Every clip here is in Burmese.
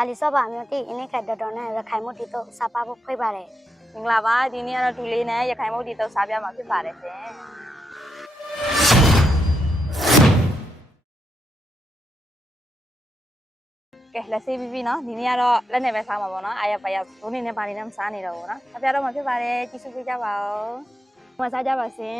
ဒါလီဆော့ပါမျိုးတိအင်းလေးခက်တော်တော်နဲ့ရခိုင်မုတ်တီတော့စပါဖို့ဖွေးပါတယ်မင်္ဂလာပါဒီနေ့ကတော့တူလေးနဲ့ရခိုင်မုတ်တီတော့စားပြမှာဖြစ်ပါတယ်ရှင်ကဲလက်ဆေးပြီးပြီနော်ဒီနေ့ကတော့လက်နဲ့ပဲစားမှာပေါ့နော်အားရပါရဘုန်းနေနဲ့ပါနေနဲ့မစားနေတော့ဘူးနော်အပြတော့မှဖြစ်ပါတယ်ကြည့်စုပေးကြပါဦးမစားကြပါစေ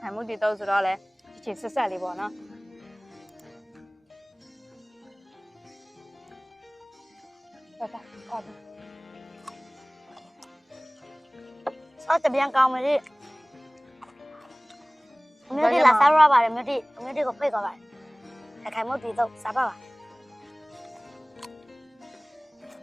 ခိုင်မုတ်တီတော့ဆိုတော့လေချစ်ချစ်ဆက်ဆက်လေးပေါ့နော် ဟုတ်တာဟုတ်တာဆော့တပြန်ကောင်းမလေးမျိုးတိလာစားရပါတယ်မျိုးတိမျိုးတိကိုဖိတ်သွားပါတယ်ရခိုင်မုတ်တီတော့စပါပါ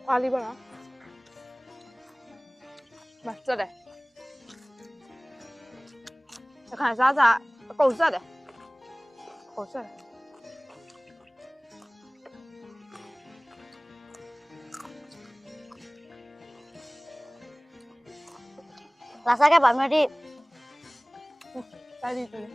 ခွာလေးပါနော်မစက်တယ်အခါစားစားအကုန်စက်တယ်အကုန်စက်တယ် rasanya Pak Mary tadi tuh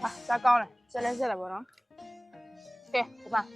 ah cakau lah. Selesai -sel lah borong oke okay, Pak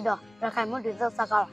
aduh rakamu di sel cakau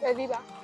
jadi Pak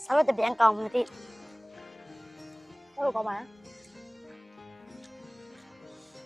sao tụi bị ăn còng thì sao có mà.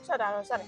Sao đã rồi sao đấy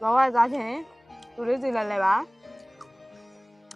Rồi giá thế. Tụi đứa gì lần này bà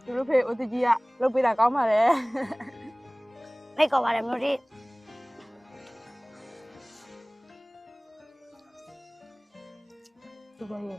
Tụi đứa phê ô tư chi ạ. Lúc bây giờ có mà đấy. ဖေဦးတကြီးကလုတ်ပေးတာကောင်းပါလေဖိတ်ခေါ်ပါတယ်မျိုးတိသူပါရဲ့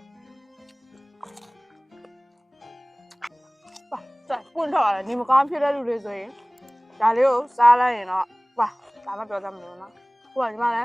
ပါစက်ပွင့်ထော်ရတယ်နေမကောင်းဖြစ်တဲ့လူတွေဆိုရင်ဒါလေးကိုစားလိုက်ရင်တော့ပါဒါမှပြောကြမလို့နော်ခုကဒီမှာလဲ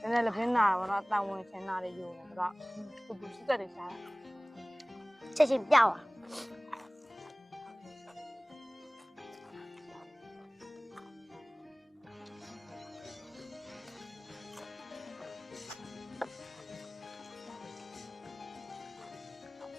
နည်းနည်းလက်ဖင်းနာတာပေါ့နော်အတန်ဝင်ချင်တာတွေယူနေတော့သူသူစစ်သက်တွေစားတယ်ချက်ချင်းပြောက်ပါ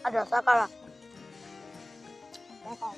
အဲ့တော့စကားရဒါကောင်း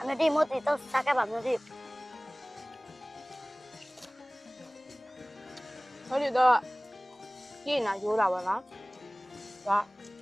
အမေဒီမိုတီတော့စားခဲ့ပါမျိုးတိဆိုတော့ကြည့်နေရိုးတာပေါ့နော်ဒါ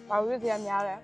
ဘာလို့ဒီကများလဲ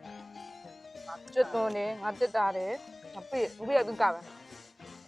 ကျွတ်သွန်းနေငါတက်တာတယ်ငါပြည့်ဘုရားသူကပဲ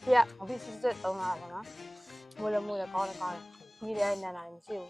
ပြငါပြည့်စစ်စစ်တုံးလာတယ်နော်မလို့မလို့ကောင်းတယ်ကောင်းတယ်ညီတဲ့နန်းလာမရှိဘူး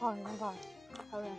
ဟောင်းကောင်းဟုတ်တယ်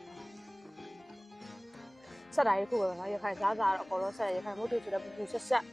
ဆက်တိုင်းခုပဲနော်ရခိုင်စားစားတော့အကုန်လုံးဆက်တယ်ရခိုင်မုတ်တီဆိုတော့ပူပူဆက်ဆက်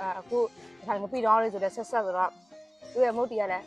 အဲအခုရခိုင်ငပိတော်လေးဆိုတော့ဆက်ဆက်ဆိုတော့သူ့ရဲ့မုတ်တီကလည်း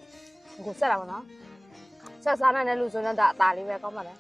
ကိုဆက်တာပါနော်ဆက်စားနိုင်တဲ့လူဆိုတော့ဒါအသာလေးပဲကောင်းပါလား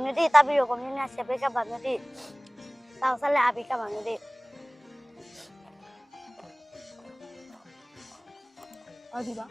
Amin di tapi yo kami ni siapa yang bantu di tahu sahaja kan, apa yang bantu di. Adi ah. ba.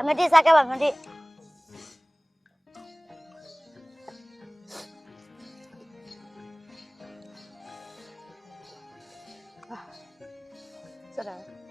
Amin di siapa yang bantu di. Sudah.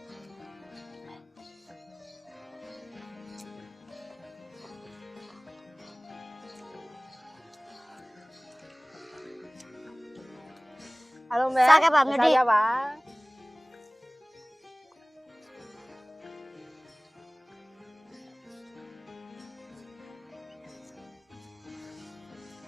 အပိကပါမျိုးတိ အော်ဒီပါ အမေဒီစားခဲ့ပါမျိုးတိ ဆက်တယ်အားလုံးပဲ စားခဲ့ပါမျိုးတိ စားကြပါ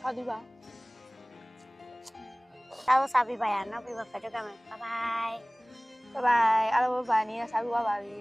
ဟာဒီပါ တောက်စားပြီးပါရနောက်ပြီးပါဖတ်ကြမယ်ဘိုင်ဘိုင် ဘိုင်ဘိုင်အားလုံးဘိုင်နေစားကြပါပြီ